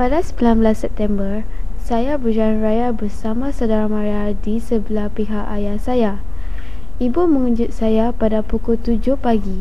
Pada 19 September, saya berjalan raya bersama saudara Maria di sebelah pihak ayah saya. Ibu mengejut saya pada pukul 7 pagi.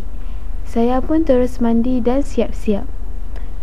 Saya pun terus mandi dan siap-siap.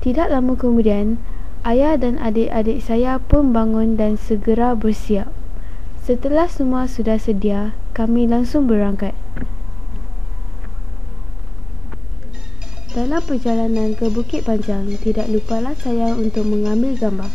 Tidak lama kemudian, ayah dan adik-adik saya pun bangun dan segera bersiap. Setelah semua sudah sedia, kami langsung berangkat. Dalam perjalanan ke Bukit Panjang, tidak lupalah saya untuk mengambil gambar.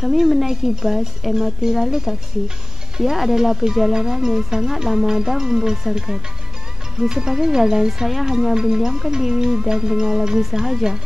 Kami menaiki bas, MRT lalu taksi. Ia adalah perjalanan yang sangat lama dan membosankan. Di sepanjang jalan, saya hanya mendiamkan diri dan dengar lagu sahaja.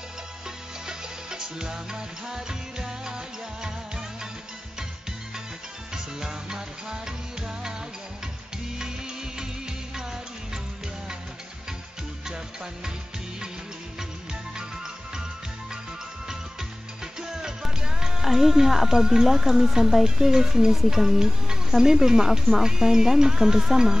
Akhirnya apabila kami sampai ke destinasi kami, kami bermaaf-maafan dan makan bersama.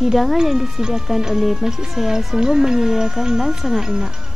Hidangan yang disediakan oleh masjid saya sungguh menyediakan dan sangat enak.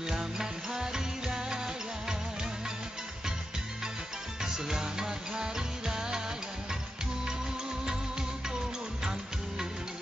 Selamat Hari Raya. Selamat Hari Raya. Ku pohon ampun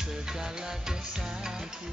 segala dosaku.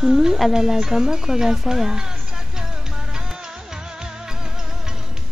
Ini adalah gambar keluarga saya.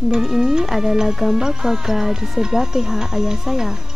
Dan ini adalah gambar keluarga di sebelah pihak ayah saya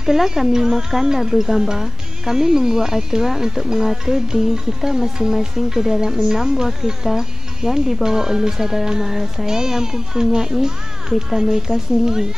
Setelah kami makan dan bergambar, kami membuat aturan untuk mengatur diri kita masing-masing ke dalam enam buah kereta yang dibawa oleh saudara mara saya yang mempunyai kereta mereka sendiri.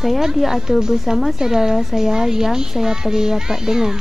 Saya diatur bersama saudara saya yang saya paling rapat dengan.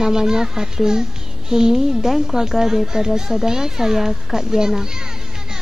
Namanya Fatun, Hemi dan keluarga daripada saudara saya Kak Diana.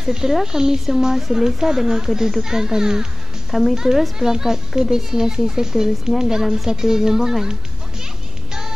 Setelah kami semua selesa dengan kedudukan kami, kami terus berangkat ke destinasi seterusnya dalam satu rombongan.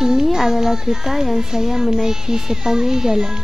Ini adalah kereta yang saya menaiki sepanjang jalan.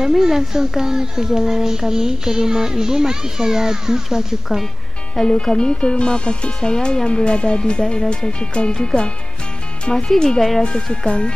Kami langsungkan perjalanan kami ke rumah ibu makcik saya di Chua Chukang. Lalu kami ke rumah pakcik saya yang berada di daerah Chua Chukang juga. Masih di daerah Cecukang,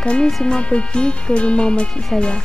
kami semua pergi ke rumah makcik saya.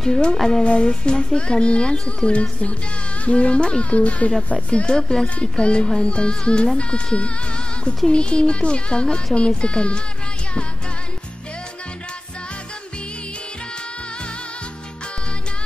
Jurong adalah destinasi kami yang seterusnya. Di rumah itu terdapat 13 ikan luhan dan 9 kucing. Kucing-kucing itu sangat comel sekali.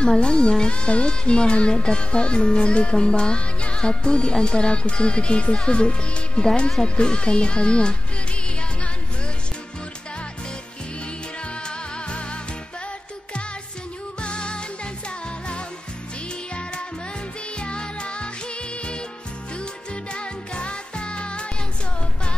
Malamnya, saya cuma hanya dapat mengambil gambar satu di antara kucing-kucing tersebut dan satu ikan luhannya.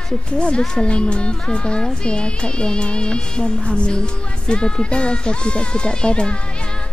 Setelah bersalaman, saudara saya Kak Yana sedang hamil tiba-tiba rasa tidak sedap badan.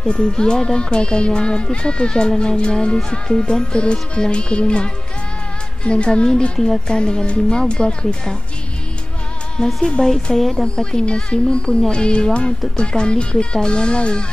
Jadi dia dan keluarganya hentikan perjalanannya di situ dan terus pulang ke rumah. Dan kami ditinggalkan dengan lima buah kereta. Nasib baik saya dan Fatin masih mempunyai ruang untuk tumpang di kereta yang lain.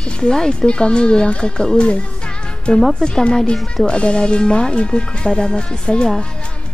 Setelah itu kami berangkat ke Ulen. Rumah pertama di situ adalah rumah ibu kepada makcik saya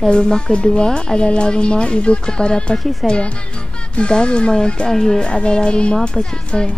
dan rumah kedua adalah rumah ibu kepada pakcik saya dan rumah yang terakhir adalah rumah pakcik saya.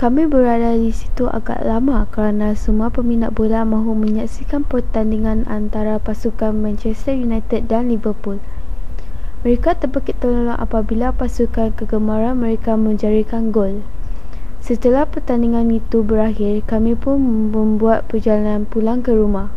Kami berada di situ agak lama kerana semua peminat bola mahu menyaksikan pertandingan antara pasukan Manchester United dan Liverpool. Mereka terpekik tolong apabila pasukan kegemaran mereka menjarikan gol. Setelah pertandingan itu berakhir, kami pun membuat perjalanan pulang ke rumah.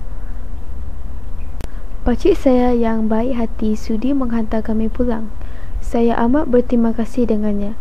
Pakcik saya yang baik hati sudi menghantar kami pulang. Saya amat berterima kasih dengannya.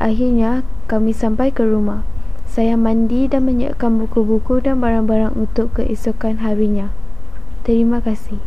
Akhirnya, kami sampai ke rumah. Saya mandi dan menyiapkan buku-buku dan barang-barang untuk keesokan harinya. Terima kasih.